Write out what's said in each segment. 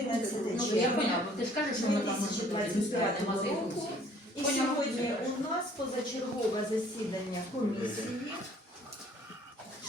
11 Ну, я червня поняла, ти ж кажеш, що ми там 2025 нема року. дискусії. І Поняла. сьогодні у нас позачергове засідання комісії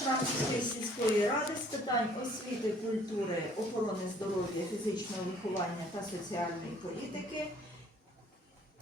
Шрамківської сільської ради з питань освіти, культури, охорони здоров'я, фізичного виховання та соціальної політики.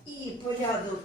І порядок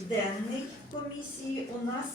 денний комісії у нас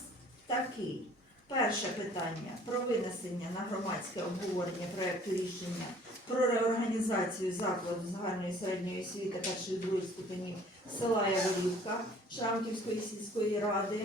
такий. Перше питання про винесення на громадське обговорення проекту рішення про реорганізацію закладу загальної середньої освіти перших других ступенів села Яворівка Шрамківської сільської ради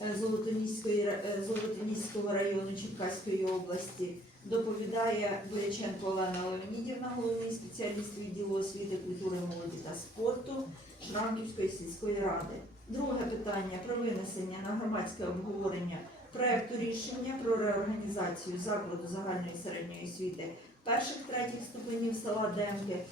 е, е, Золотоніського району Черкаської області. Доповідає Боряченко Олена Леонідівна, головний спеціаліст відділу освіти, культури, молоді та спорту Шрамківської сільської ради. Друге питання про винесення на громадське обговорення проекту рішення про реорганізацію закладу загальної середньої освіти перших третіх ступенів села Демки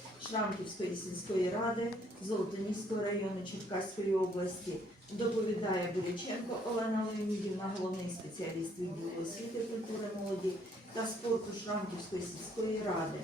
Шрамківської сільської ради Золотоніського району Черкаської області. Доповідає Буряченко Олена Леонідівна, головний спеціаліст відділу освіти, культури, молоді та спорту Шрамківської сільської ради.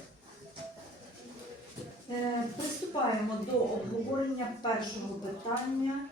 Е, Приступаємо до обговорення першого питання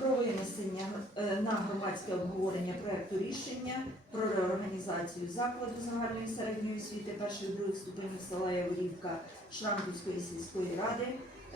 про винесення е, на громадське обговорення проекту рішення про реорганізацію закладу загальної середньої освіти перших других ступенів села Яворівка Шрамківської сільської ради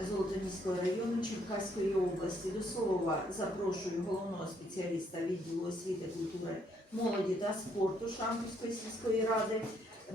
Золотоніського району Черкаської області. До слова запрошую головного спеціаліста відділу освіти, культури, молоді та спорту Шрамківської сільської ради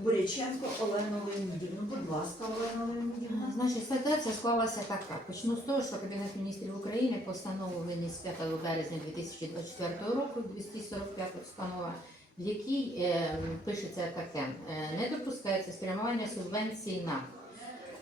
Буряченко Олену Леонідівну. Будь ласка, Олена Леонідівна. Значить, ситуація склалася така. Почну з того, що Кабінет міністрів України постанову виніс 5 березня 2024 року, 245 постанова, в якій е, пишеться таке: е, не допускається спрямування субвенцій на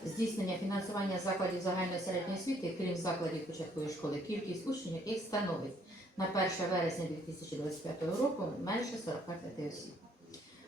здійснення фінансування закладів загальної середньої освіти, крім закладів початкової школи, кількість учнів, яких становить на 1 вересня 2025 року менше 45 осіб.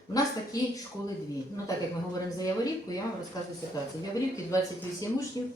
У нас такі школи дві. Ну так як ми говоримо за Яворівку, я вам розказую ситуацію. В Яворівці 28 учнів,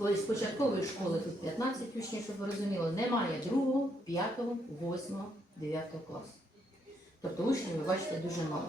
з початкової школи тут 15 учнів, щоб ви розуміли, немає 2, 5, 8, 9 класу. Тобто учнів, ви бачите, дуже мало.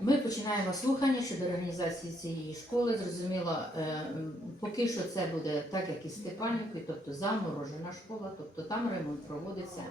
Ми починаємо слухання щодо організації цієї школи. Зрозуміло, е, поки що це буде так, як і з Степанівкою, тобто заморожена школа, тобто там ремонт проводиться,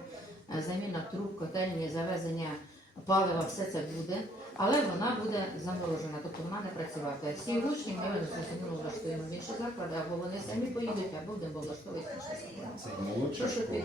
е, заміна труб, котельні, завезення палива, все це буде, але вона буде заморожена, тобто вона не працювати. А всі учні ми зрозуміло влаштуємо в інші заклади, або вони самі поїдуть, або будемо влаштовувати інші заклади. Це і молодша Прошу школа,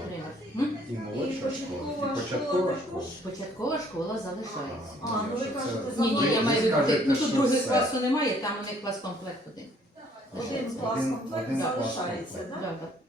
і молодша школа, і початкова школа школа. Початкова школа залишається. А, ну ви кажете, Ні, ні, я маю скажете, відповідь. Ну, тут другого класу немає, там у них клас комплект один. Один клас комплект залишається, так?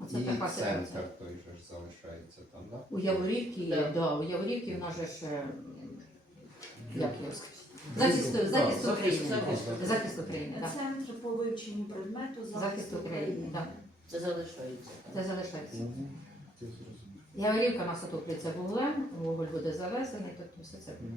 Да, да. Оце І така ситуація. центр той же ж залишається там, так? У Яворівці, Да. да, у Яворівці в нас же ж, е, як його сказати, захист, захист Да, України. захист, Захист України, так. Центр по вивченню предмету Захист України, так. Це залишається. Це залишається. Це зрозуміло. Яворівка нас отоплюється вуглем, вуголь буде завезений, тобто все це буде.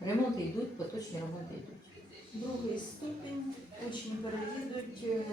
Ремонти йдуть, поточні ремонти йдуть. Другий ступінь, учні переїдуть е,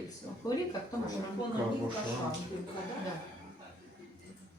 лісова. Ковалівка, хто може Кононівка, так?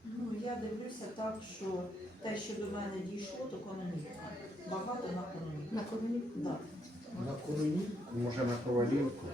Ну, я дивлюся так, що те, що до мене дійшло, то Кононівка. Багато на Кононівку. На Ковалівку? Да. На Коронівку, може на Ковалівку.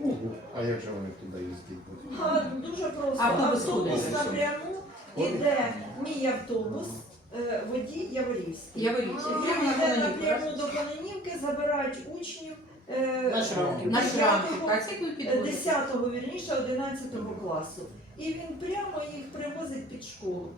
Ого, а як же вони туди їздять? А, дуже просто. Автобус Автобус напряму іде мій автобус, е, водій Яворівський. Яворівці. Він йде напряму до Кононівки, забирають учнів. е, На Шрамківку. На це е, підвозити. 10-го, вірніше, 11 класу. І він прямо їх привозить під школу.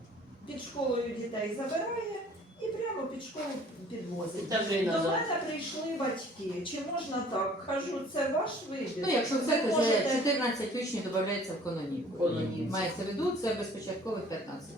Під школою дітей забирає і прямо під школу підвозить. До мене прийшли батьки. Чи можна так? Кажу, це ваш вибір. Ну, якщо це вже можете- 14 учнів додається в Кононівку. Кононівку. Мається в виду, це безпочаткових 15.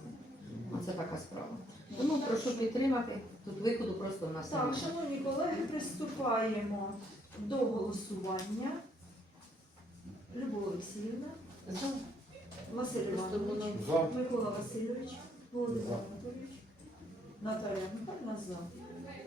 Оце така справа. Тому прошу підтримати. Тут виходу просто в нас Так, немає. шановні колеги, приступаємо до голосування. Любов Олексіївна, Василь Іванович, За. Микола Васильович, Володимир Анатолійович, Наталя Михайлівна за.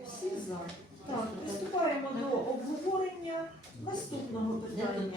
Всі за. Так, приступаємо до обговорення наступного питання.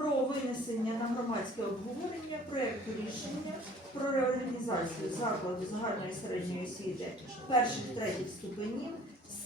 Про винесення на громадське обговорення проекту рішення про реорганізацію закладу загальної середньої освіти перших третіх ступенів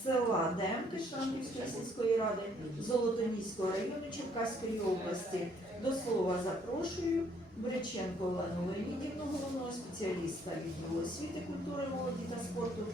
села Демки Шрамківської сільської ради Золотоніського району Черкаської області. До слова запрошую Бриченко Олену Леонідівну, головного спеціаліста відділу освіти, культури, молоді та спорту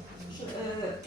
е,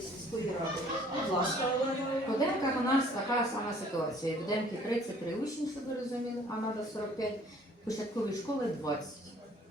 сільської ради. Будь ласка, Олена. По у нас така сама ситуація. В Демки 33 учні, щоб ви розуміли, а треба 45. Початкові школи 20.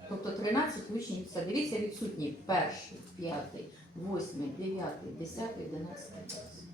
Тобто 13 учнів. Це дивіться відсутні перший, п'ятий, восьмий, дев'ятий, десятий, одинадцятий клас.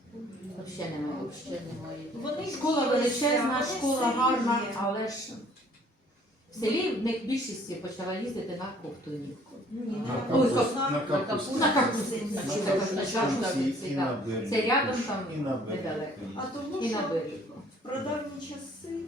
Взагалі немає. Взагалі немає. Вони Школа величезна, школа гарна, але ж в селі в них більшість почала їздити на Ковтунівку. На на капусту, на капусту. На капусті. На капусті. На на капусті, капусті і так. на. Це рядом там недалеко. А тому І на що берегу. в прадавні часи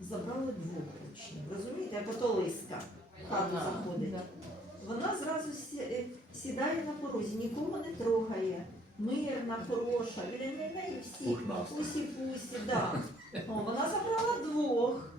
забрали двох учнів. Розумієте, як ото лиска в хату заходить. Вона зразу сі- е, сідає на порозі, нікого не трогає. Мирна, хороша, біля неї всі Пухнаста. усі пусі, да. О, вона забрала двох.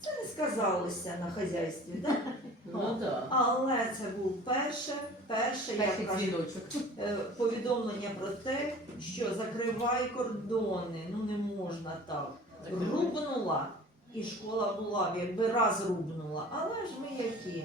Це не сказалося на хазяйстві, да? Ну так. але це був перше, перше, як кажуть, дзвіночок. е, повідомлення про те, що закривай кордони, ну не можна так. Рубнула, і школа була, б, якби раз рубнула. Але ж ми які?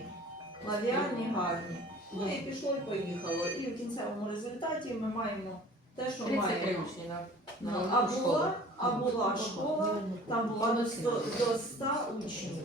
Лавіальні, гарні. Ну і пішло і поїхало. І в кінцевому результаті ми маємо те, що 33 маємо. на, Ну, а школу. була, а була школа, там було до 100, до 100 учнів.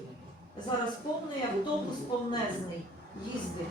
Зараз повний автобус повнезний їздить.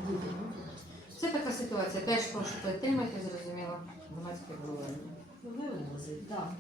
Це така ситуація. Теж прошу підтримати, зрозуміло, громадське обговорення. Вивозить, так.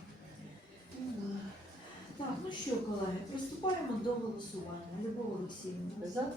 Так, ну що, колеги, приступаємо до голосування. Любов Олексіївна. За?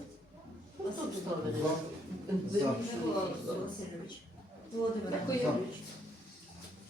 Ну, тут ставили. За. За. Микола Васильович. Володимир Дякую. Анатолійович.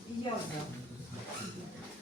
Я за.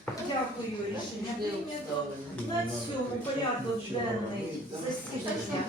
Дякую, рішення прийнято. обставини? На цьому порядок денний засідання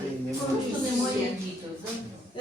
комісії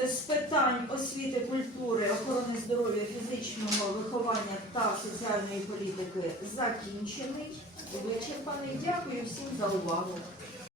з питань освіти, культури, охорони здоров'я, фізичного виховання та соціальної політики закінчений, вичерпаний. Дякую всім за увагу.